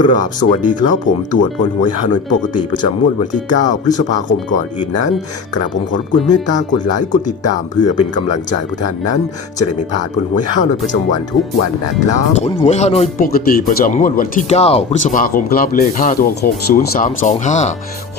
กราบสวัสดีครับผมตรวจผลหวยฮานอยปกติประจำงวดวันที่ 9 พฤษภาคมก่อนอื่นนั้น กราบผมขอรบกวนเมตตากดไลค์กดติดตามเพื่อเป็นกำลังใจผู้ท่านนั้น จะได้ไม่พลาดผลหวยฮานอยประจำวันทุกวันนะครับผลหวยฮานอยปกติประจำงวดวันที่ 9 พฤษภาคมครับเลข 5 ตัว 60325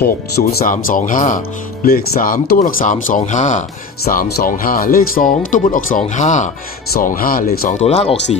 60325 เลข 3 ตัวหลัก 325 325 เลข 2 ตัวบนออก 25 25 เลข 2 ตัวล่างออก 49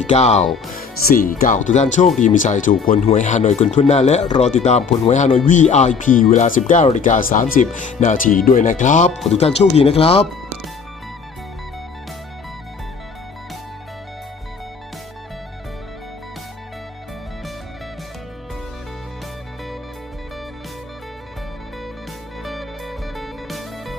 49ทุกท่านโชคดีมีชัยถูกผลหวยฮานอยกันทั่วหน้าและรอติดตามผลหวยฮานอย VIP เวลา 19นาฬิกา30 นาทีด้วยนะครับ ขอทุกท่านโชคดีนะครับ